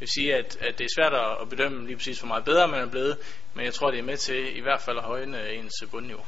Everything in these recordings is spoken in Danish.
vil sige, at, at det er svært at bedømme lige præcis, hvor meget bedre man er blevet, men jeg tror, det er med til i hvert fald at højne ens bundniveau.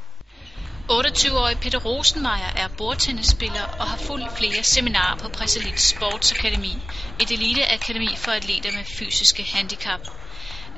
28-årig Peter Rosenmeier er bordtennisspiller og har fulgt flere seminarer på Præsalit Sportsakademi, et eliteakademi for atleter med fysiske handicap.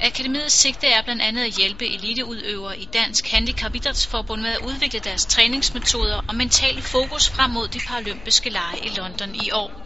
Akademiets sigte er blandt andet at hjælpe eliteudøvere i Dansk Handicap Idrætsforbund med at udvikle deres træningsmetoder og mentale fokus frem mod de paralympiske lege i London i år.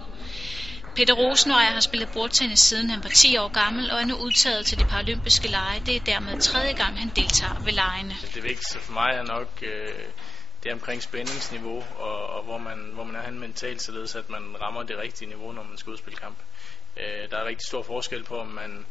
Peter Rosenøjer har spillet bordtennis siden han var 10 år gammel og er nu udtaget til de paralympiske lege. Det er dermed tredje gang, han deltager ved legene. Det vigtigste for mig er nok øh, det omkring spændingsniveau, og, og hvor, man, hvor man er han mentalt, således at man rammer det rigtige niveau, når man skal udspille kamp. Øh, der er rigtig stor forskel på, om man,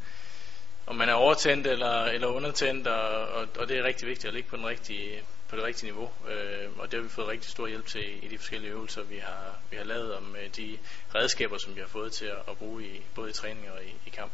om man er overtændt eller, eller undertændt, og, og, og det er rigtig vigtigt at ligge på, den rigtige, på det rigtige niveau. Øh, og det har vi fået rigtig stor hjælp til i, de forskellige øvelser, vi har, vi har lavet om øh, de redskaber, som vi har fået til at, at bruge i, både i træning og i, i kamp.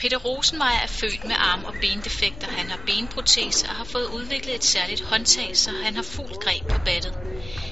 Peter Rosenmeier er født med arm- og bendefekter. Han har benprotese og har fået udviklet et særligt håndtag, så han har fuld greb på battet.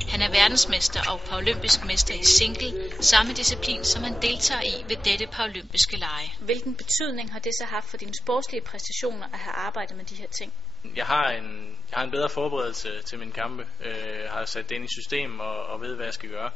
Han er verdensmester og paralympisk mester i single, samme disciplin, som han deltager i ved dette paralympiske lege. Hvilken betydning har det så haft for dine sportslige præstationer at have arbejdet med de her ting? Jeg har en, jeg har en bedre forberedelse til min kampe. Øh, har sat det ind i system og, og ved, hvad jeg skal gøre.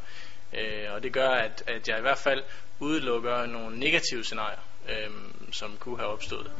Øh, og det gør, at, at jeg i hvert fald udelukker nogle negative scenarier, øh, som kunne have opstået.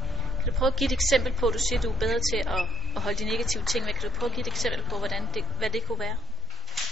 Kan du prøve at give et eksempel på, du siger, du er bedre til at, at holde de negative ting væk. Kan du prøve at give et eksempel på, hvordan det, hvad det kunne være?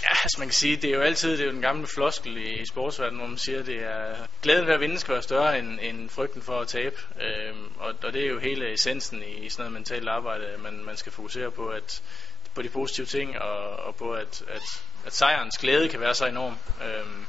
Ja, altså man kan sige, det er jo altid det er jo den gamle floskel i, i sportsverdenen, hvor man siger, at det er glæden ved at vinde skal være større end, end frygten for at tabe. Øhm, og, og det er jo hele essensen i, i sådan noget mentalt arbejde, man, man skal fokusere på, at på de positive ting, og, og på at, at, at sejrens glæde kan være så enorm. Øhm,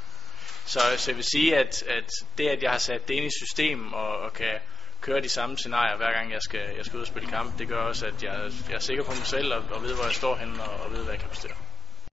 så, så jeg vil sige, at, at det, at jeg har sat det ind i system og, og kan køre de samme scenarier, hver gang jeg skal, jeg skal ud og spille kamp, det gør også, at jeg, jeg er sikker på mig selv og, og ved, hvor jeg står henne og, og ved, hvad jeg kan præstere.